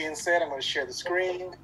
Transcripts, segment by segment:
being said, I'm going to share the screen.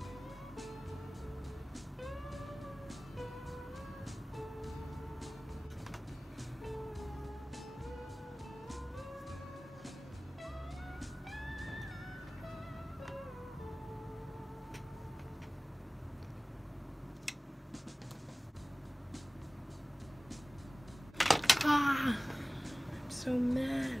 So mad.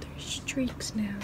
There's streaks now.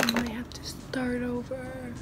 I might have to start over.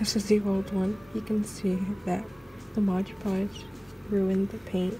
This is the old one. You can see that the Mod Podge ruined the paint.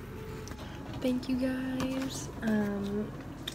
Thank you guys. Um,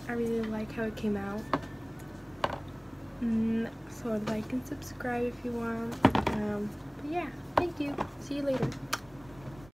I really like how it came out. Mm, so like and subscribe if you want. Um, but yeah, thank you. See you later.